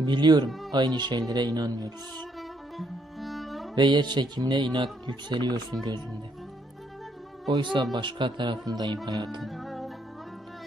Biliyorum aynı şeylere inanmıyoruz. Ve yer çekimine inat yükseliyorsun gözümde. Oysa başka tarafındayım hayatın.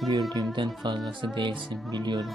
Gördüğümden fazlası değilsin biliyorum.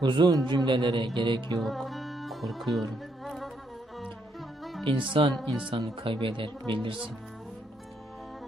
Uzun cümlelere gerek yok, korkuyorum. İnsan insanı kaybeder bilirsin.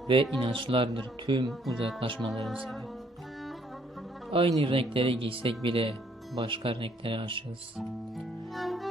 Ve inançlardır tüm uzaklaşmaların sebebi. Aynı renkleri giysek bile başka renklere aşığız.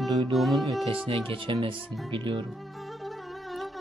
Duyduğumun ötesine geçemezsin biliyorum.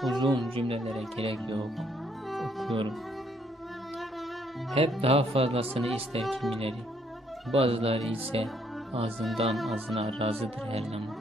Uzun cümlelere gerek yok. Okuyorum. Hep daha fazlasını ister kimileri. Bazıları ise ağzından ağzına razıdır her zaman.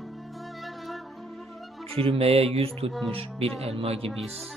Çürümeye yüz tutmuş bir elma gibiyiz.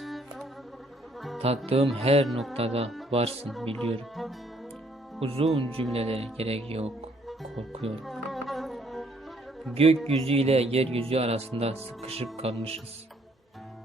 Tattığım her noktada varsın biliyorum. Uzun cümlelere gerek yok. Korkuyorum. Gökyüzü ile yeryüzü arasında sıkışıp kalmışız.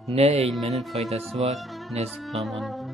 Ne eğilmenin faydası var ne zıplamanın.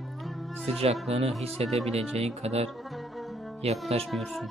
Sıcaklığını hissedebileceğin kadar yaklaşmıyorsun.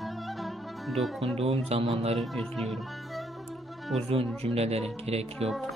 Dokunduğum zamanları özlüyorum. Uzun cümlelere gerek yok.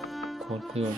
Korkuyorum.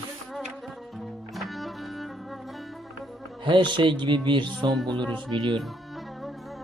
Her şey gibi bir son buluruz biliyorum.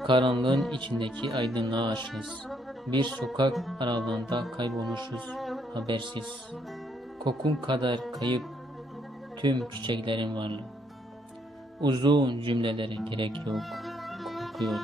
Karanlığın içindeki aydınlığa aşığız. Bir sokak aralığında kaybolmuşuz habersiz. Kokun kadar kayıp tüm çiçeklerin varlığı. Uzun cümlelere gerek yok. Korkuyorum.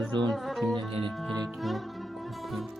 Uzun cümlelere gerek yok. Korkuyorum.